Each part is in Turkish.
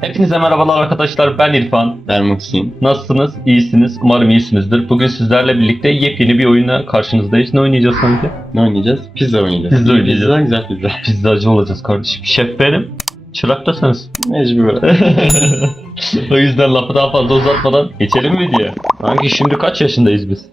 Hepinize merhabalar arkadaşlar ben İrfan. Ben Muhsin. Nasılsınız? İyisiniz. Umarım iyisinizdir. Bugün sizlerle birlikte yepyeni bir oyuna karşınızdayız. Ne oynayacağız sanki? Ne oynayacağız? Pizza oynayacağız. Pizza oynayacağız. Pizza güzel pizza. Pizzacı olacağız kardeşim. Şef benim. Çırak da sensin. Mecbur. o yüzden lafı daha fazla uzatmadan geçelim videoya. Hangi şimdi kaç yaşındayız biz?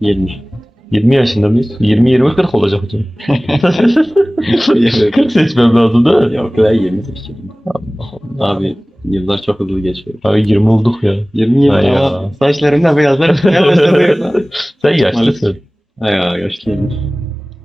20. 20 yaşında mıyız? 20 20 40 olacak hocam. 40 seçmem lazım değil mi? Yok lan 20 seçelim. Abi yıllar çok hızlı geçiyor. Abi 20 olduk ya. 20 yıl Ay ama ya. saçlarım da beyazlar çıkmaya başladı. Sen yaşlısın. Ay ya yaşlıyım.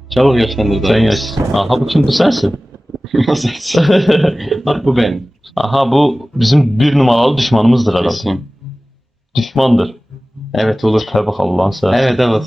Çabuk yaşlandırdı. Sen abi. yaşlısın. Aha bu kim bu sensin. Nasıl? Bak bu ben. Aha bu bizim bir numaralı düşmanımızdır herhalde. Kesin. Düşmandır. Evet olur. Tabi Allah'ın sen. Evet evet.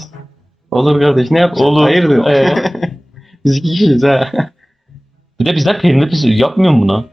Olur kardeş ne yapacağız? Olur. Hayırdır? Ee? Biz iki kişiyiz ha. Bir de bizden peynirli pizza yapmıyor mu buna?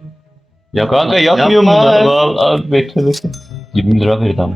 Yap, Kanka yapmıyor mu Yapma. Al, al bekle bekle. 20 lira verdi ama.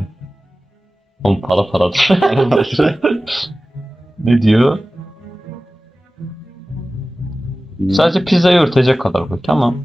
Oğlum para paradır. ne diyor? Sadece pizzayı örtecek kadar bu. Tamam.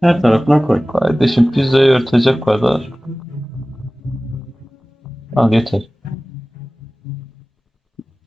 Her tarafına koy. Kardeşim pizzayı örtecek kadar. Al yeter.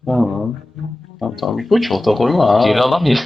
Tamam. Tamam tamam. Bu çok da koyma ha. Geri alamıyor.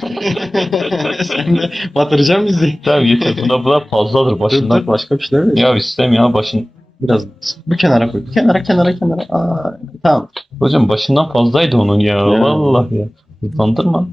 Sen de batıracaksın bizi. tamam yeter. Buna, buna fazladır Dur, başından. dur, başka bir şeyler ver. Ya istemiyor ya başın. Biraz bu kenara koy. Bu kenara kenara kenara. Aa, tamam. Hocam başından fazlaydı onun ya. Ya. Vallahi ya. Hızlandırma.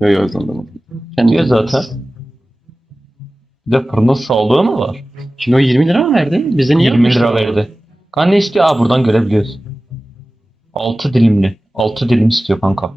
Yok yok özledim. Diyor zaten. Bir de fırının sağlığı mı var? Kilo 20 lira mı verdi? Bize niye 20 lira yapmışlar? verdi. Kanka ne istiyor? Aa buradan görebiliyoruz. 6 dilimli. 6 dilim istiyor kanka.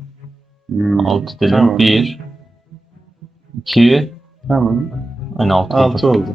Hmm. 6 dilim. Tamam. 1 2 Tamam. Hani 6 6 oldu.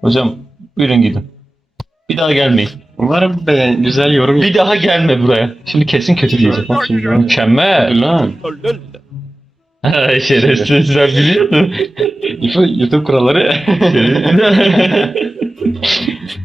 Hocam buyurun gidin. Bir daha gelmeyin. Umarım beğen güzel yorum Bir daha gelme buraya. Şimdi kesin kötü diyecek. Bak şimdi ben- Mükemmel. Lan. Şerefsiz sen biliyorsun. YouTube kuralları.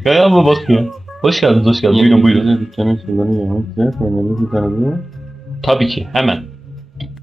Kanka ama bak ya. Hoş geldiniz, hoş geldiniz. Buyurun, buyurun. Dükkanın yemek ve bir. Tabii ki, hemen.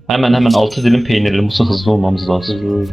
Hemen hemen 6 dilim peynirli musa hızlı olmamız lazım.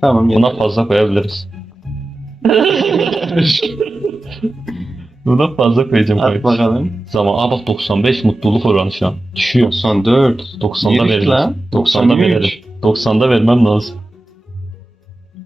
Tamam Buna fazla koyabiliriz. Buna fazla koyacağım At kanka. bakalım. Zaman, aa bak 95 mutluluk oranı şu an. Düşüyor. 94. 90'da Yürü verelim. lan. 90'da 93. verelim. 90'da vermem lazım.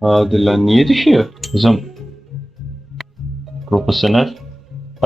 Hadi lan niye düşüyor? Hocam profesyonel.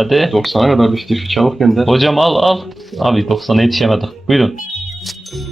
Hadi. 90'a kadar düştü. Çabuk gönder. Hocam al al. Abi 90'a yetişemedik. Buyurun.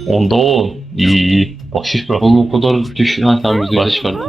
10'da 10. İyi iyi. Bahşiş bırak. Oğlum o kadar düş... Ha tamam yüzde yüze çıkardı.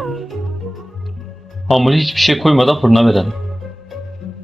Hamuru hiçbir şey koymadan fırına verelim.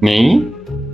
Neyi?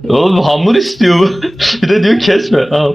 Oğlum hamur istiyor bu. bir de diyor kesme. Al.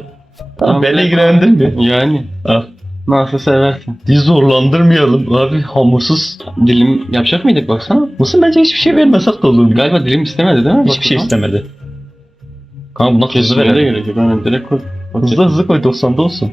Tamam, beni ilgilendirmiyor. Yani. Al. Nasıl seversin. Biz zorlandırmayalım abi hamursuz. Dilim yapacak mıydık baksana. Mısın bence hiçbir şey vermesek de olur. Galiba dilim istemedi değil mi? Hiçbir şey Bak, istemedi. Kanka buna hızlı Kesmeye de verelim. gerek yok. Yani direkt koy. Hızlı hızlı koy 90'da olsun.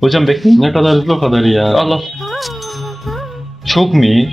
Hocam bekleyin. Ne kadar hızlı o kadar iyi ya. Al al. Çok mu iyi?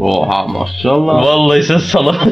Oha maşallah. Vallahi sen salak.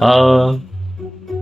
Aa,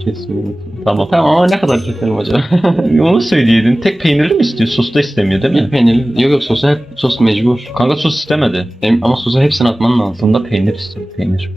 Kesmiyor. tamam. Tamam ama ne kadar keselim acaba? Onu söyleyeydin. Tek peynirli mi istiyor? Sos da istemiyor değil Bir mi? peynirli. Yok yok sosu hep sos mecbur. Kanka sos istemedi. Hem- ama sosu hepsini atman lazım. Bunda peynir istiyor. Peynir.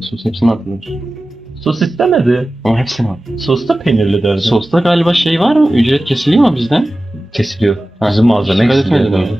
Sos hepsini atılır. Sos istemedi. Ama hepsini at. Sos da peynirli derdi. Sosta galiba şey var mı? Ücret kesiliyor mu bizden? kesiliyor. Ha, Bizim malzeme dikkat kesiliyor. etmedim abi.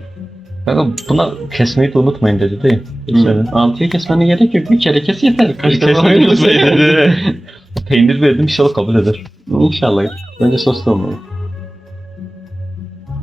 Kanka buna kesmeyi de unutmayın dedi değil mi? Altıya kesmene gerek yok. Bir kere kes yeter. Kaç defa Kesmeyi unutmayın dedi. Peynir verdim inşallah kabul eder. İnşallah. Bence sos da olmalı.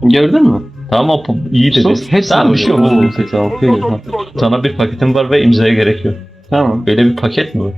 Gördün mü? Tamam bu iyi dedi. Sos hepsi tamam bir şey olmaz. Oo, 86 yiyor. Ha, Sana bir paketim var ve imzaya gerek yok. Tamam. Böyle bir paket mi var?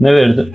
Ne verdi?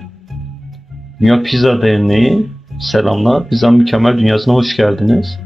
Dünya Pizza Derneği Selamlar. Pizza Mükemmel Dünyası'na hoş geldiniz.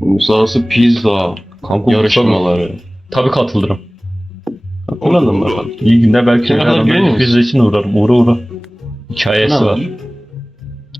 Uluslararası pizza Kanka yarışmaları. Tabii katılırım. Katılalım bakalım. İyi günler belki güveniyor musun? pizza için uğrarım. Uğra uğra. Hikayesi var. var?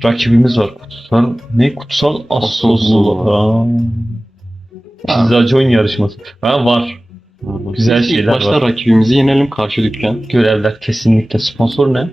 Rakibimiz var. Kutsal, ne? Kutsal. Ha. Pizzacı oyun yarışması. Ha var. Güzel Biz şeyler başta var. rakibimizi yenelim karşı dükkan. Görevler kesinlikle. Sponsor ne?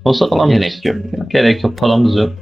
Sponsor alamıyoruz. Gerek yok. Gerek yok. Paramız yok.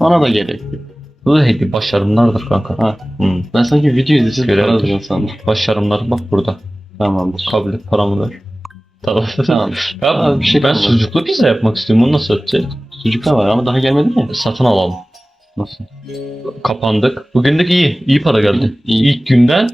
Ona da gerek yok. Bu da hediye başarımlardır kanka. Ha. Hmm. Ben sanki video izleyeceğiz para alacağım sandım. Başarımlar bak burada. Tamamdır. Kabul et paramı ver. Tamam. Tamam. ya Abi bir şey ben kalmadı. sucuklu pizza yapmak istiyorum. Onu nasıl yapacağız? Sucuk da var ama daha gelmedi ki. Satın alalım. Nasıl? Kapandık. Bugünlük iyi. İyi para geldi. İyi. İlk günden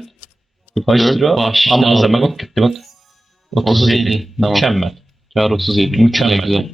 kaç lira? baş Ama malzeme bak gitti bak. 37. 37. Tamam. Mükemmel. Kar 37. Mükemmel. Güzel.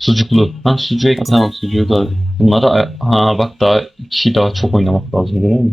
Sucuklu. Ha sucuğu ekle. tamam sucuğu da Bunları ha bak daha iki daha çok oynamak lazım değil mi?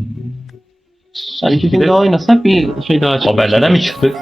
Yani iki gün daha oynasak bir şey daha çıkar. Haberlere mi çıktık?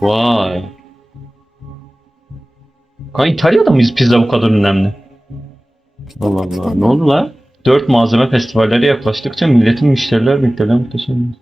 Vay. Kanka İtalya'da mıyız pizza bu kadar önemli? Allah Allah. Ne oldu la? Dört malzeme festivalleri yaklaştıkça milletin müşteriler müşteriler muhteşem.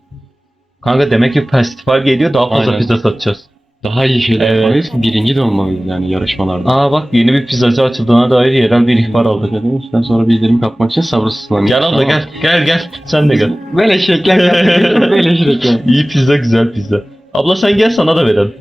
Kanka demek ki festival geliyor daha fazla Aynen. pizza satacağız. Daha iyi şeyler Evet. yapmalıyız. Birinci de olmalıyız yani yarışmalarda. Aa bak yeni bir pizzacı açıldığına dair yerel bir ihbar aldık. Dedim işte sonra bildirim kapmak için sabırsızlanıyorum. Gel abla gel gel gel sen de gel. Böyle şekler yaptık. Böyle şekler. İyi pizza güzel pizza. Abla sen gel sana da verelim.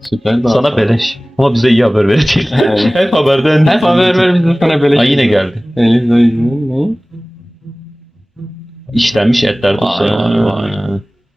Süper. daha sana sağ beleş. Ama bize iyi haber verecek. Evet. Hep haberden. Hep haber ver bize sana böyle Ha yine geldi. Eliz Ayız'ın ne? İşlenmiş etler Vay, dostu. vay, vay.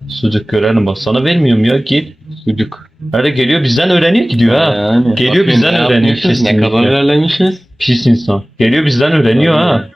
Sucuk görelim bak sana vermiyorum ya git. Sucuk. Hele geliyor bizden öğreniyor gidiyor ha. Yani, Geliyor bakın bizden ne öğreniyor yapmışız, Ne kesinlikle. kadar ilerlemişiz. Pis insan. Geliyor bizden öğreniyor ha.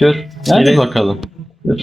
Gör. Hadi Yine bakalım.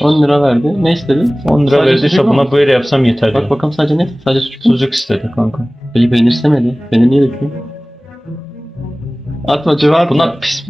10 lira verdi. Ne istedi? 10 lira Sadece verdiyse sucuk mu? buna böyle yapsam yeter Bak ya. bakalım sadece ne? Sadece sucuk mu? Sucuk istedi kanka. Peki peynir istemedi. Peynir niye döküyor? Atma cevap. Buna pis.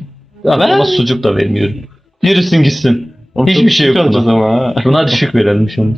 Ben- buna sucuk da vermiyorum. Yürüsün gitsin. Hiçbir çok şey yok küçük alacağız buna. ama ha. Buna düşük verelim şu an.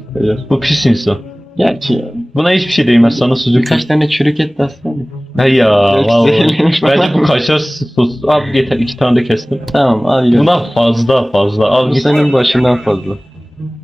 Bu pis insan. Gerçi ya. Buna hiçbir şey değmez sana sucuk. Birkaç tane çürük et de aslında. He ya vallahi. Bence bu kaşar sos. Abi yeter iki tane de kestim. Tamam al gel. Buna fazla fazla. Al Bu git. senin başından fazla.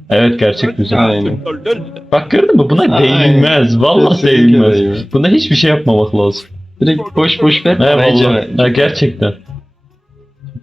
Evet gerçek güzel. Aynen. Bak gördün mü? Buna Aynen. değilmez. Vallahi Kesinlikle değilmez. değmez. Buna hiçbir şey yapmamak lazım. Direkt boş boş ver. He parayı vallahi. cebe. Ha, gerçekten.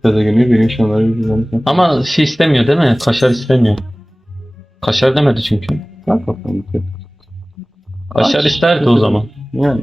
Tadı günü benim şunları bir Ama şey istemiyor değil mi? Kaşar istemiyor. Kaşar demedi çünkü. Bak bakalım. Kaşar Aç. isterdi o zaman. Yani.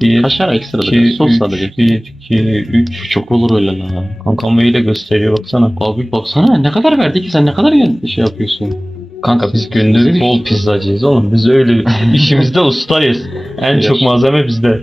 1, Kaşar ekstra da 2, sos da 3, 1, 2, 3. Çok olur öyle la. Kankam öyle gösteriyor baksana. Abi baksana ne kadar verdi ki sen ne kadar şey yapıyorsun. Kanka biz günlük bol pizzacıyız oğlum. Biz öyle işimizde ustayız. En çok malzeme bizde.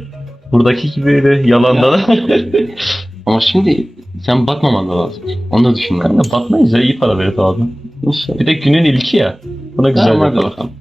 Buradaki gibi öyle yalandan. Ama şimdi sen batmaman da lazım. Onu da düşün. Kanka batmayız ya iyi para verir abi. İnşallah. Bir de günün ilki ya. Buna güzel Tamam, hadi yapalım. bakalım.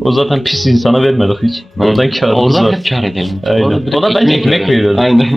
O zaten pis insana vermedik hiç. Oradan karımız Oradan var. hep kar edelim. Aynen. Orada direkt Ona bence ekmek verelim. veriyorum. Aynen.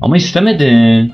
Ama istemedin.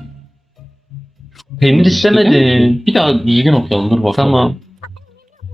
Peynir istemedin. Bir daha düzgün okuyalım dur bakalım. Tamam.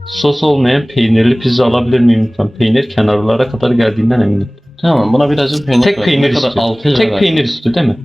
Sos olmayan peynirli pizza alabilir miyim lütfen? Peynir kenarlara kadar geldiğinden eminim. Tamam buna birazcık peynir Tek koy. peynir Ne kadar? istiyor. Altı lira Tek peynir istiyor değil mi?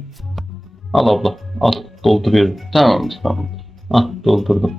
Al abla. Al. Dolduruyorum. Tamam tamam. Ah doldurdum.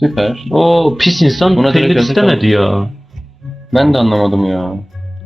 Süper. O pis insan Buna peynir direkt istemedi ya. Ben de anlamadım ya.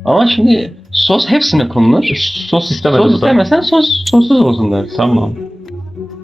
Ama şimdi sos hepsine konulur. Sos istemedi Sos bu da. istemesen sos sossuz olsun dersin. Tamam.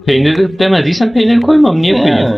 Peynir demediysen peynir koymam. Niye koyayım?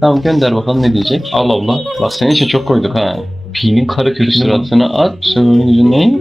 Tamam gönder bakalım ne diyecek. Al abla. Bak senin için çok koyduk ha. Pi'nin kara kökünü Suratına at. Söyleyince ne?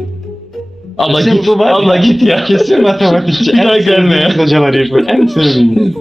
Allah Kesin git. bu var Allah ya. git ya. Kesin matematikçi. Bir daha gelme ya. Hocalar yapıyor. En sevdiğim.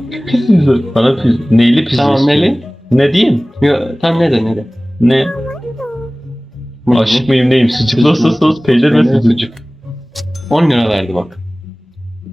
Bana pis. Neyli pizza tamam. Meli. Ne diyeyim? Yo, tamam ne de ne de. Ne? Aşık mıyım neyim? Sucuklu olsa sos, peynir ve sucuk. 10 lira verdi bak.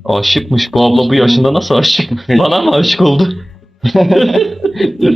Aşıkmış bu abla bu yaşında nasıl aşık? Bana mı aşık oldu?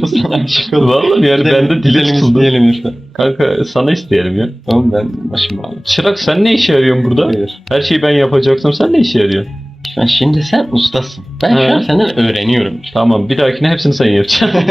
Sana aşık oldu. Vallahi yani Gidelim- bende dili gidelim tutuldu. isteyelim lütfen. Kanka sana isteyelim ya. Tamam ben başım bağlı. Çırak sen ne işe yarıyorsun burada? Buyur. Her şeyi ben yapacaksam sen ne işe yarıyorsun? Ben şimdi sen ustasın. Ben He. şu an senden öğreniyorum. Tamam bir dahakine hepsini sen yapacaksın.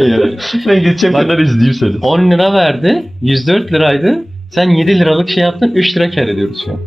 Evet. ben geçeceğim Bak- kadar izleyeyim seni. 10 lira verdi. 104 liraydı. Sen 7 liralık şey yaptın. 3 lira kar ediyoruz şu an.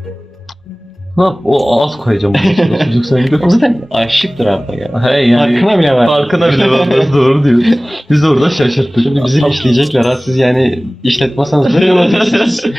Ne yap? O az koyacağım. bu Sucuk sen O gidiyor. zaten aşıktır abi ya. He yani. Farkına bile var. Farkına bile varmaz doğru diyor. Biz orada şaşırttık. Şimdi bizi işleyecekler ha. Siz yani işletmezseniz böyle olacaksınız.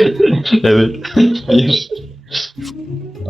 Evet. Hayır.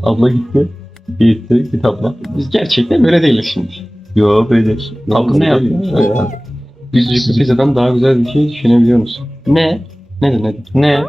Abla gitti. Gitti. Git abla. Biz gerçekten böyle değiliz şimdi. Yo böyle. Abla ne yapıyor? Ya. Biz pizzadan daha güzel bir şey düşünebiliyor musun? Ne? Ne de ne de. Ne?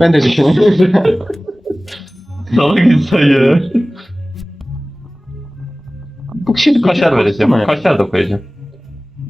Ben de düşünüyorum. Salak insan ya. Bu şimdi kaşar vereceğim. Ya. Kaşar da koyacağım.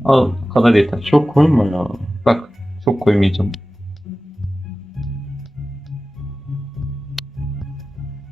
Al bu kadar yeter. Çok koyma ya. Bak çok koymayacağım.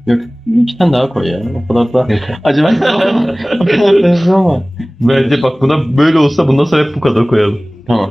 Yok. İki tane daha koy ya. O kadar da acaba o kadar da ama. Bence bak buna böyle olsa bundan sonra hep bu kadar koyalım. Tamam.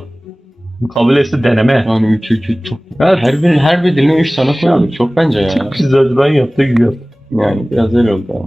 Kabul etse deneme. Yani 3 3 3 çok. Evet. Her bir her bir diline 3 tane koyalım. Çok bence ya. Çok pizzacıdan yaptığı gibi yap. Yani biraz öyle oldu ama.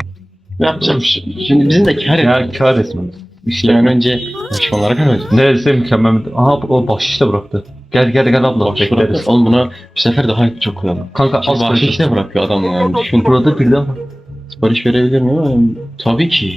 Yapacağım şey. Şimdi bizim de kar Ya etmek. kâr etmemiz. İşte an önce düşmanlara kar edeceğiz. neredeyse mükemmel. Aha o bahşiş de bıraktı. Gel gel gel abla bırak. bekleriz. Oğlum buna bir sefer daha çok koyalım. Kanka Az bahşiş de bırakıyor adam yani. Düşün. Burada birden. Sipariş verebilir miyim? Tabii ki.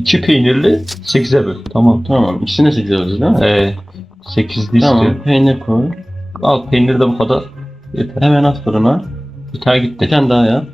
İki peynirli 8'e böl. Tamam. Tamam. İkisini 8 alacağız değil mi? Ee, 8'li tamam. istiyor. Peynir koy. Al peynir de bu kadar. Yeter. Hemen at fırına. Bir tane Bir gitti. tane daha yap.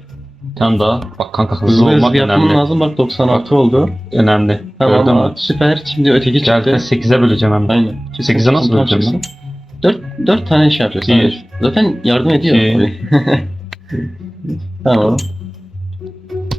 Bir tane daha. Bak kanka hızlı, Hızlı olmak hızlı yapmam önemli. lazım. Bak 96 oldu. Önemli. Tamam. Gördün mü? Süper. Şimdi öteki Gel çıktı. ben 8'e böleceğim hemen. Aynen. 8'e nasıl böleceğim lan? 4, 4 tane şey yapacağız. Bir. Zaten yardım ediyor. İki. oyun. tamam.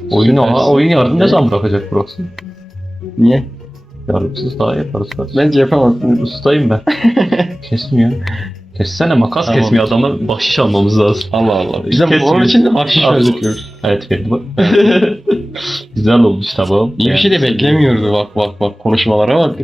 Süpersin. aha, oyun yardım ne zaman bırakacak burası? Niye? Yardımsız daha yaparız kardeşim. Bence yapamazsın. Ustayım ben. Kesmiyor. Kessene makas Tamam. kesmiyor adamlar bahşiş almamız lazım. Allah Allah. Bize Kesmiyor. onun için de bahşiş Al. Evet verdi bak. Güzel olmuş tamam. İyi bir şey de beklemiyordu bak bak bak konuşmalara bak.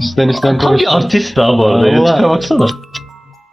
Üstten üstten Tam bir artist daha bu arada. Ya. Tipe baksana.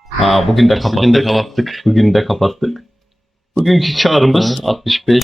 Ha bugün de kapattık. Bugün de kapattık. Bugün de kapattık. Bugünkü karımız 65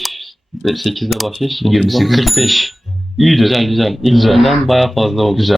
ve 8'de bahşiş. 28. 45. iyidir. Güzel güzel. İlk Güzel. bayağı fazla oldu. Güzel.